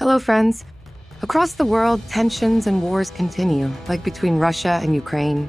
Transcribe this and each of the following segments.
Hello, friends. Across the world, tensions and wars continue, like between Russia and Ukraine,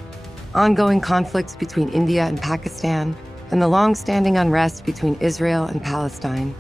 ongoing conflicts between India and Pakistan, and the long standing unrest between Israel and Palestine.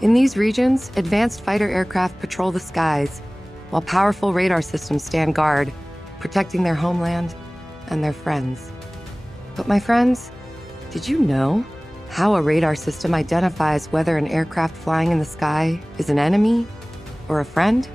In these regions, advanced fighter aircraft patrol the skies, while powerful radar systems stand guard, protecting their homeland and their friends. But, my friends, did you know how a radar system identifies whether an aircraft flying in the sky is an enemy or a friend?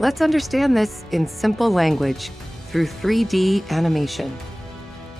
Let's understand this in simple language through 3D animation.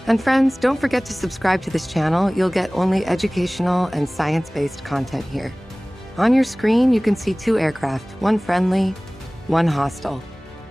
And friends, don't forget to subscribe to this channel. You'll get only educational and science-based content here. On your screen, you can see two aircraft, one friendly, one hostile.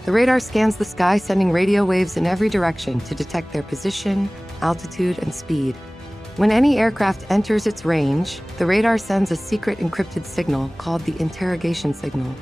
The radar scans the sky, sending radio waves in every direction to detect their position, altitude, and speed. When any aircraft enters its range, the radar sends a secret encrypted signal called the interrogation signal.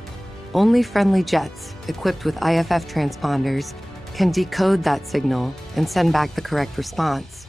Only friendly jets, equipped with IFF transponders, can decode that signal and send back the correct response.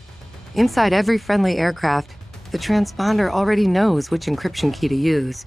Inside every friendly aircraft, the transponder already knows which encryption key to use.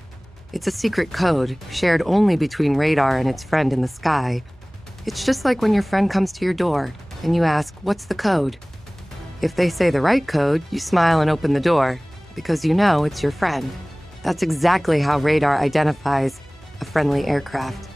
It's a secret code, shared only between radar and its friend in the sky. It's just like when your friend comes to your door and you ask, What's the code? If they say the right code, you smile and open the door because you know it's your friend. That's exactly how radar identifies a friendly aircraft.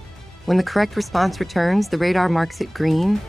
When the correct response returns, the radar marks it green,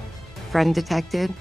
friend detected.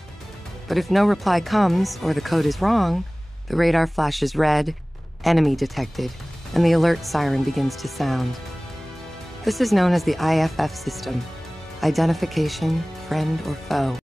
But if no reply comes or the code is wrong, the radar flashes red, enemy detected, and the alert siren begins to sound. This is known as the IFF system identification, friend or foe.